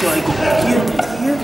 So I go here, here,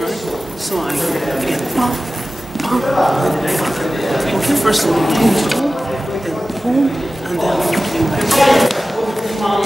right? So I again, pump, pump. Okay, first one, boom, then boom, and then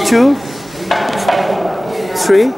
two, three,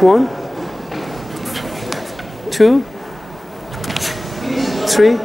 one, two, three,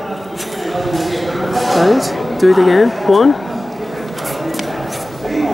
right? Do it again. One,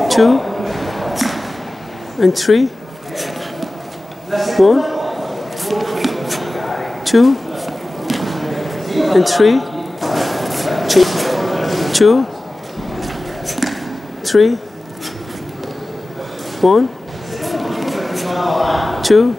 two, and three. One, two, and three. Two, two, three. One, two,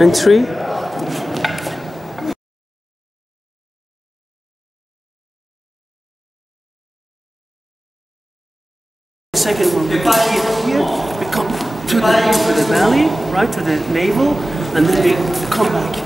and three. Second one, we go here, we come to the, belly, right, to the navel, and then we come back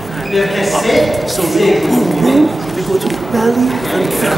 up. So we go boom, boom, we go to belly, and come.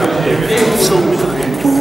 So we go boom,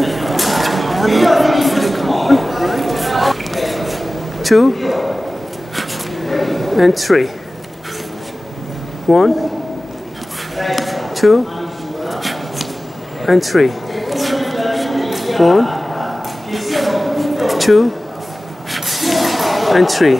to belly, come right? Two, and three. One, two, and three. One, two, and three.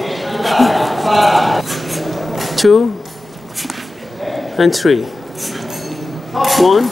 Two, and three. One,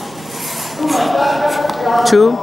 two,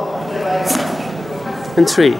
and three.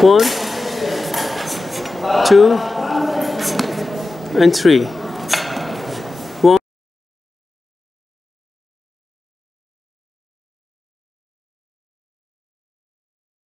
One, two, and three. One.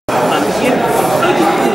I'm here, I'm here,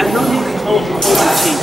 and now you can hold, hold and change.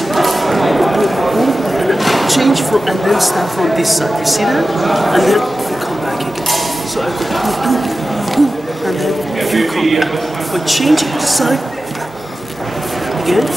And then change from, and then this side. You see that? And then you come back again. So I go boom, boom, and then you come back. But change it to side again.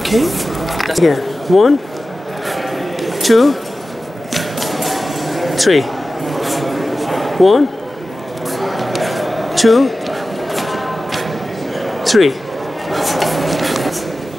Okay? That's. One, two, three. One, two, three.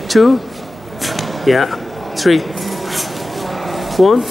Two, yeah, three. One,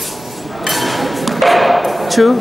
two,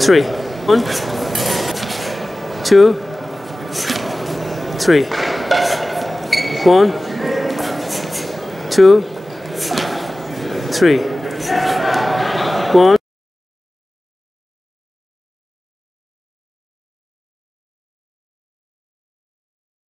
three. One, two, three. One, two, three. One.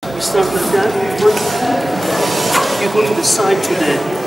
You start like that. One. You go to the side to the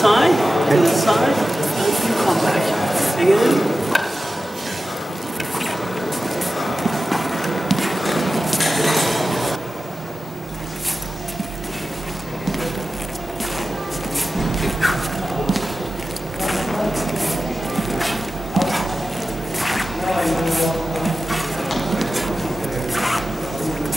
side, to the side, and you come back. Again.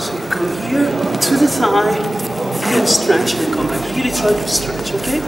So you come here to the thigh, and stretch back. Really try to stretch, okay?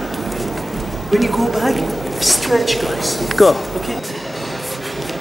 When you go back, stretch, guys. Go. Okay.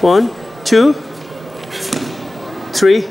One, two, three.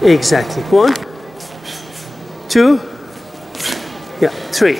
Exactly. One, two, yeah, three.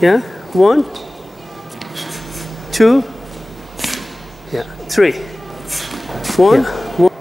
Yeah. One, two, yeah, three. One, one,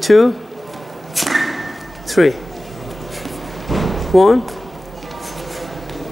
two, three. One,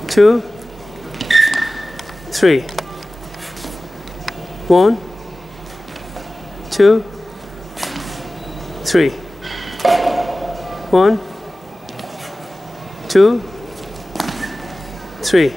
two, three. One, two, three. One, two, three.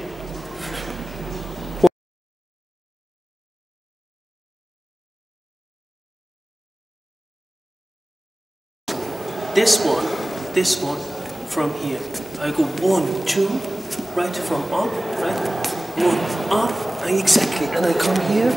This one, this one from here. I go one, two, right from up, right? One, up, and exactly. And I come here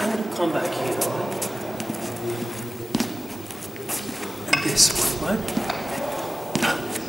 and come back here. And this one, right?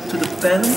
to the belly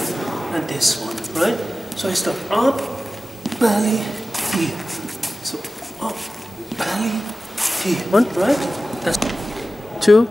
and this one, right? So I start up, belly, here. So up, belly, here. One, right? That's two,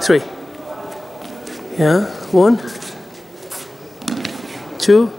three. Yeah, one, two,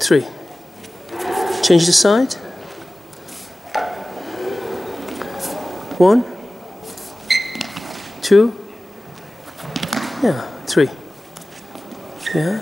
three. Change the side. One, two, yeah, three. Yeah.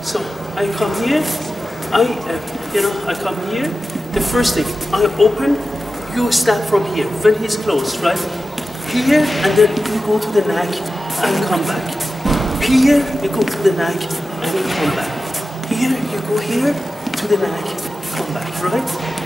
So I come here, I, uh, you know, I come here. The first thing, I open, you start from here, when he's close, right? Here, and then you go to the neck and come back. Here, you go to the neck and you come back. Here, you go here to the neck, come back, right?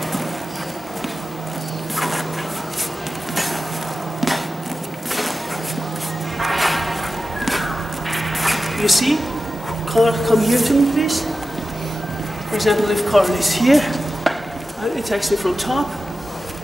You see? Carl, come here to me, please. For example, if Carl is here, uh, it takes me from top,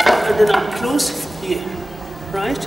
and then I'm close here, right?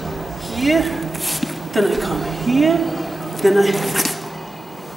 Here, then I come here, then I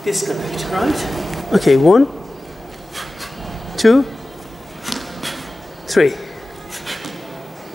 disconnect, right? Okay, one, two, three.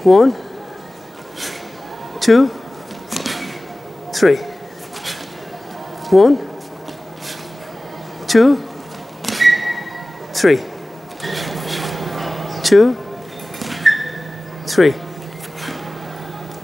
One, two, three. One, two, three, two, three,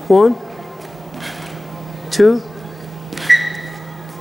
one, two,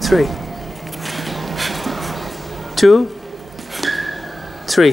three, two, three,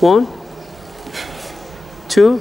one, two,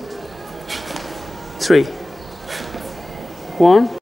three, one.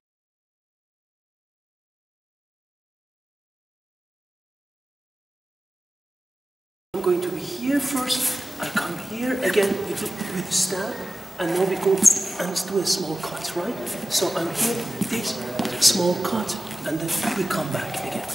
I'm going to be here first. I come here again with, with stab, and now we go and do a small cut, right? So I'm here, this small cut, and then we come back again.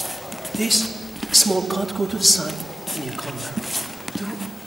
This small cut, go to the side, and you come back. Do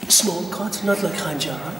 small cut, not like khanjar, right?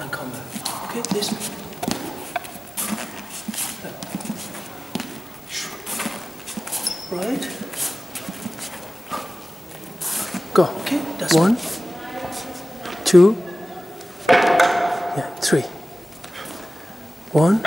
And come back. Okay, this. Right? Go. Okay, that's one, two, yeah, three. One,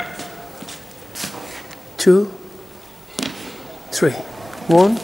two, three. One,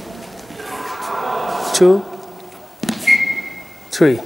two, three.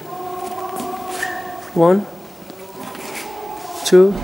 One, two,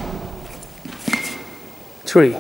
three.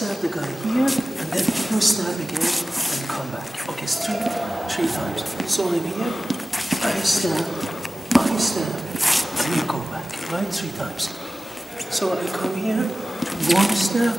Stab the guy here, and then you stab again and come back. Okay, it's three, three times. So I'm here, I stab, I stab, and you go back, right? Three times. So I come here, one stab,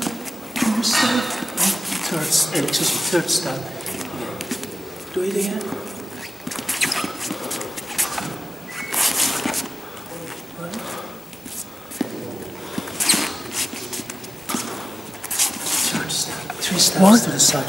two stab, and third, uh, excuse me, third stab again. Do it again. Right? Third step. Three steps One. to the side.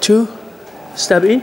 Two, step in,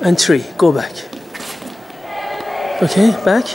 and three, go back. Okay, back.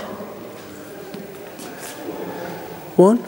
One,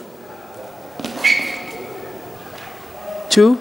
two,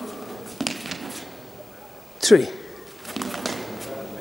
three.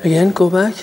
Again, go back.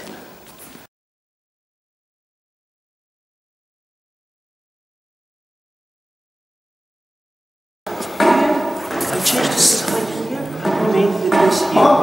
I change the side here, I remain with this here.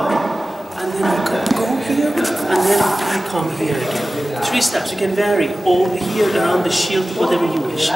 And then I go, go here, and then I come here again. Three steps, you can vary, or here around the shield, whatever you wish.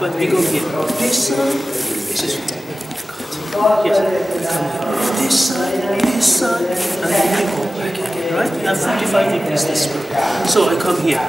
But we go here. This side, this is. Yes, come here. This side, this side, and then we go back again, right? We have 45 degrees this way. So I come here.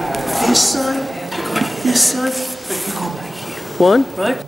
This side, I here, this side, and we go back here. One, right?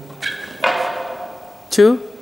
Two,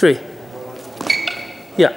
three. Yeah.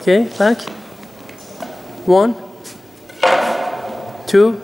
Okay, back. One, two,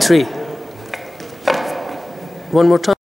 three. One more time.